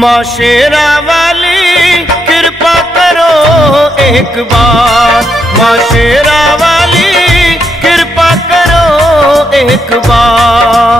माशेरा वाली कृपा करो एक बार। माशेरा वाली कृपा करो एक बार।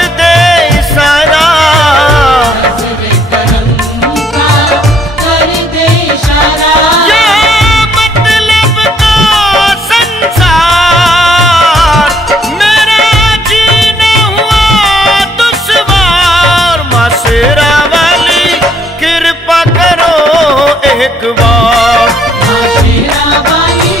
हाँ। हाँ, शीराबाई।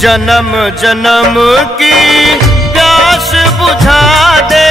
जन्म जन्म की प्यास बुझा दे।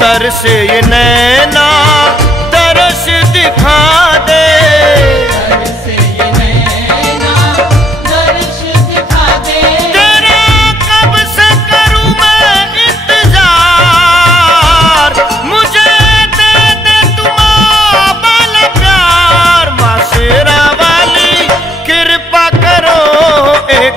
तरस नैना तरस दिखा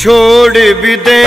छोड़ भी दे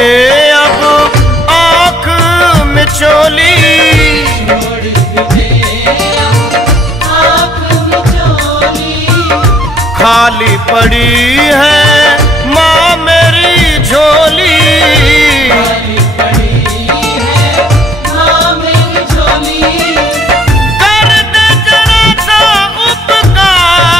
अब आँख में चोली। खाली पड़ी है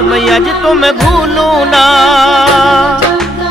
जी अज तुम भूलू ना।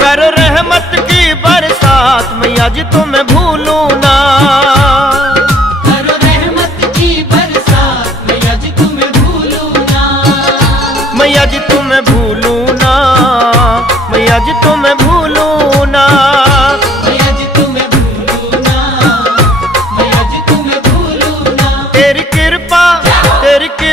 कर रहमत की बरसात में अज तुम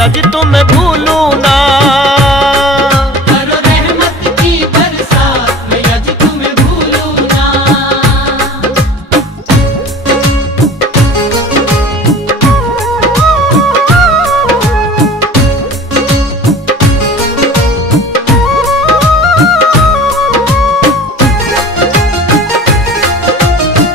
बात तुम जी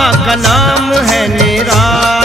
माँ का नाम है निराला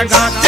Shagana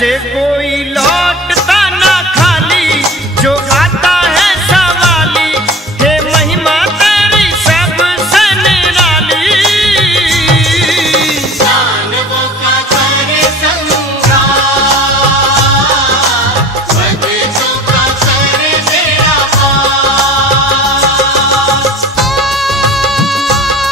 secou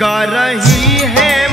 गा रही है